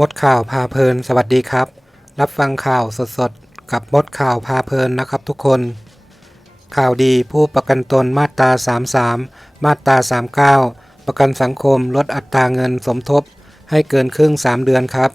มดข่าวพาเพลิน สวัสดีครับ รับฟังข่าวสดๆ กับมดข่าวพาเพลินนะครับทุกคน ข่าวดีผู้ประกันตนมาตรา 33 มาตรา 39 ประกันสังคมลดอัตราเงินสมทบ ให้เกินครึ่ง 3 เดือนครับ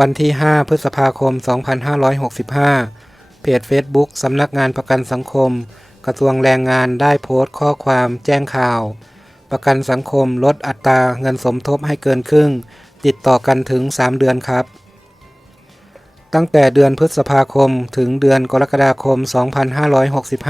วันที่ 5 พฤษภาคม 2565 เพจ Facebook สำนักงานประกันสังคม กระทรวงแรงงานได้โพสต์ข้อความแจ้งข่าว ประกันสังคมลดอัตราเงินสมทบให้เกินครึ่ง ติดต่อกันถึง 3 เดือนครับ ตั้งแต่เดือนพฤษภาคมถึงเดือนกรกฎาคม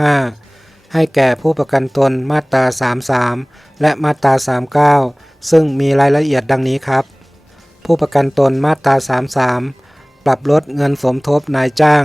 2565 ให้แก่ผู้ประกันตนมาตรา 33 และมาตรา 39 ซึ่งมีรายละเอียดดังนี้ครับ ผู้ประกันตนมาตรา 33 ปรับลดเงินสมทบนายจ้าง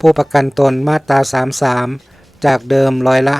ผู้ประกันตนมาตรา 33 จากเดิมร้อยละ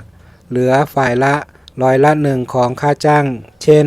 5 เหลือฝ่ายละร้อยละ1ของค่าจ้าง เช่น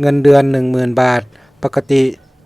เงินเดือน 10,000 บาท ปกติ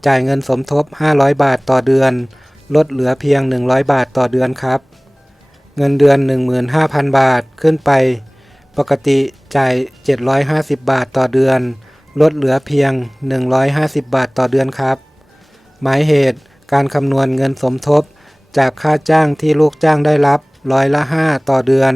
จ่ายเงินสมทบ 500 บาทต่อเดือน ลดเหลือเพียง 100 บาทต่อเดือนครับ เงินเดือน 15,000 บาทขึ้นไป ปกติจ่าย 750 บาทต่อเดือน ลดเหลือเพียง 150 บาทต่อเดือนครับ หมายเหตุการคำนวณเงินสมทบ จากค่าจ้างที่ลูกจ้างได้รับร้อยละ 5 ต่อเดือน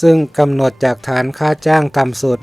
ซึ่งกำหนดจากฐานค่าจ้างต่ำสุด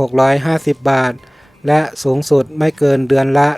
1,650 บาท และสูงสุดไม่เกินเดือนละ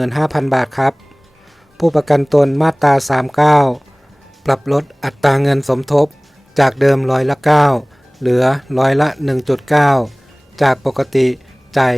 15,000 บาทครับ ผู้ประกันตนมาตรา 39 ปรับลดอัตราเงินสมทบจากเดิมร้อยละ 9 เหลือร้อยละ 1.9 จากปกติจ่าย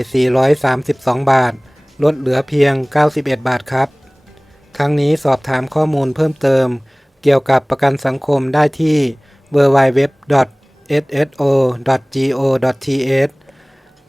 432 บาท ลดเหลือเพียง 91 บาทครับ ทั้งนี้สอบถามข้อมูลเพิ่มเติม เกี่ยวกับประกันสังคมได้ที่ www.sso.go.th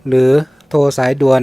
หรือ โทรสายด่วน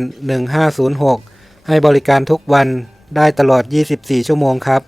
1506 ให้บริการทุกวันได้ตลอด 24 ชั่วโมงครับ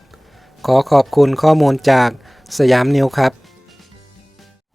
ขอขอบคุณข้อมูลจากสยามนิวครับ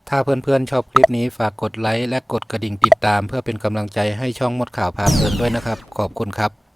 ถ้าเพื่อนๆชอบคลิปนี้ฝากกดไลค์และกดกระดิ่งติดตาม เพื่อเป็นกำลังใจให้ช่องมดข่าวพาเพลินด้วยนะครับ ขอบคุณครับ